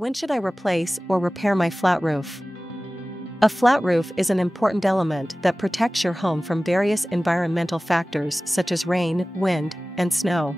When should I replace or repair my flat roof? A flat roof is an important element that protects your home from various environmental factors such as rain, wind, and snow.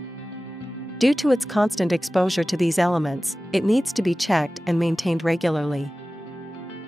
Due to its constant exposure to these elements, it needs to be checked and maintained regularly.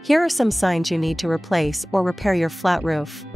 Here are some signs you need to replace or repair your flat roof.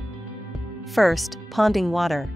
First, ponding water.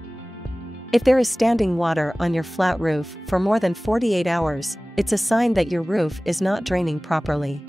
If there is standing water on your flat roof for more than 48 hours, it's a sign that your roof is not draining properly.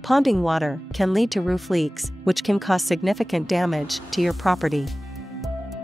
Ponding water can lead to roof leaks, which can cause significant damage to your property.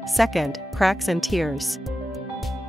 Second, cracks and tears.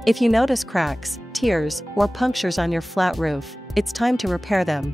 If you notice cracks, tears, or punctures on your flat roof, it's time to repair them.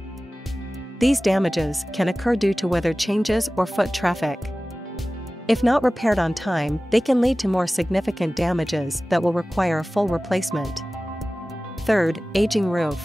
These damages can occur due to weather changes or foot traffic. If not repaired on time, they can lead to more significant damages that will require a full replacement. Third, aging roof.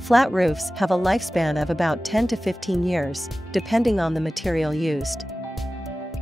Flat roofs have a lifespan of about 10 to 15 years, depending on the material used.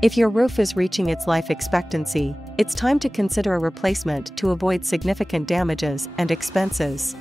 If your roof is reaching its life expectancy, it's time to consider a replacement to avoid significant damages and expenses.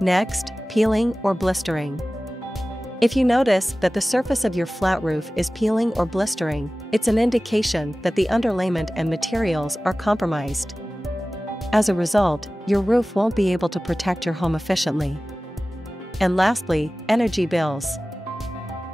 Next, peeling or blistering. If you notice that the surface of your flat roof is peeling or blistering, it's an indication that the underlayment and materials are compromised. As a result, your roof won't be able to protect your home efficiently. And lastly, energy bills.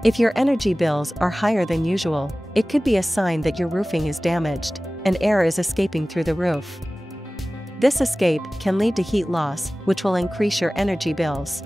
If your energy bills are higher than usual, it could be a sign that your roofing is damaged and air is escaping through the roof. This escape can lead to heat loss, which will increase your energy bills.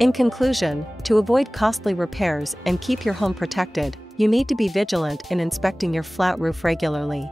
In conclusion, to avoid costly repairs and keep your home protected, you need to be vigilant in inspecting your flat roof regularly.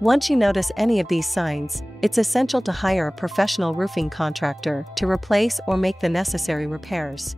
Once you notice any of these signs, it's essential to hire a professional roofing contractor to replace or make the necessary repairs.